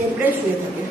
টেম্পড়ে শুয়ে থাকে।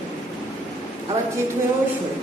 আবার চিত হয়েও শুয়ে।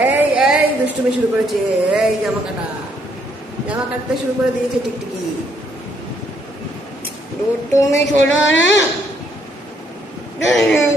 এই এই, দুষ্টুমি শুরু করেছে। এই, জামা কাটা। জামা কাটতে শুরু করে দিয়েছে টিকটিকি। দুষ্টুমি ছোড়ো না।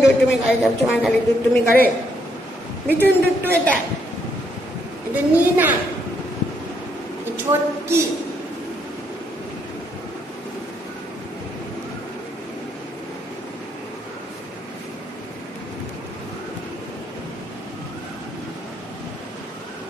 দুষ্টুমি করে, সবসময় খালি দুষ্টুমি করে। মিঠুন দুষ্টু এটা। এটা নিয়ে না। ছোটকি।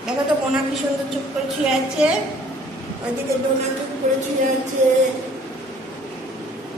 দেখো তো, বোনা কি সুন্দর চুপ করে শুয়ে আছে। ওইদিকে ডোনা চুপ করে শুয়ে আছে।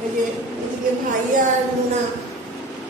ওই যে, ওইদিকে ভাইয়া আর লুনা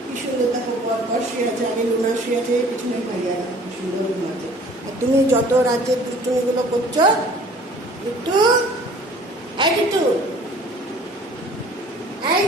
কি সুন্দর দেখো পর পর শুয়ে আছে, আগে লুনা শুয়ে আছে পিছনে ভাইয়া সুন্দর ঘুমাচ্ছে আর তুমি যত রাজ্যের দুষ্টুমিগুলো করছ দুট্টু এই দুট্টু এই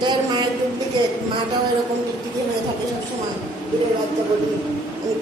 তোর মায়ের থেকে, মাটাও এরকম থেকে হয়ে থাকে সবসময়। কুমিরের বাচ্চা বলি আমি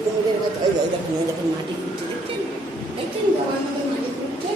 কুমিরের বাচ্চা ওই ওই দেখুন ওই দেখুন, মাটি খুঁজছে দেখছেন দেখছেন বাবা মতো মাটি খুঁজছে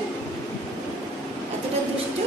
এতটা দুষ্ট?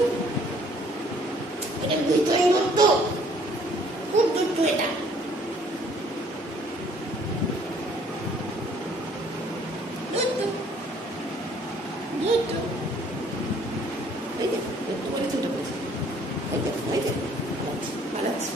এটা দুইটাই মতো খুব দুষ্টু এটা। দুষ্টু। দুষ্টু এই যে একটু বলে ছোট করেছে এই যে এই যে ভালো আছে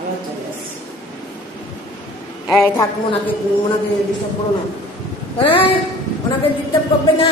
আবার চলে আসছে এই থাক মোনাকে মোনাকে ডিস্টার্ব করো না। ওনাকে ডিস্টার্ব করবে না।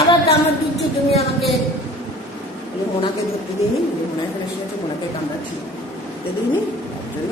আবার আমাকে। বলে, ধরতে দিইনি। শুয়েছে মোনাকে কামড়াচ্ছি। ধরতে তার জন্য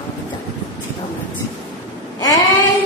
আমাকে কামড়াচ্ছে। কামড়াচ্ছে এই,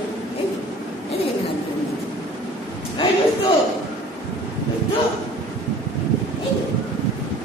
এই, এই, এই, হাত ধরে নিয়েছে। এই দুষ্টু দুষ্টু এই যে,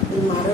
তোর মারও এরকম বই যাচ্ছে বলো বলো আরে কামড় দেয় দুষ্টু দুষ্টু করে কামড় দেয় দুষ্টু দুষ্টু দুষ্টু এই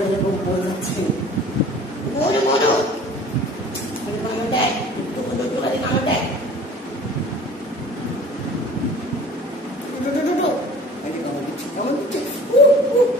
উহ,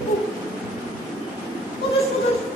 উহ। উহ, দুষ্টু, দুষ্টু।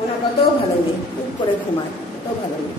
ওরা কত ভালো মেয়ে খুব করে ঘুমায় কত ভালো মেয়ে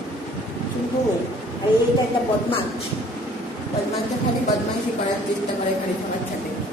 আর এইটা একটা বদমাস बदमांच्या खाली बदमाशी पाळत दिसतं मरे खाली समाजसाठी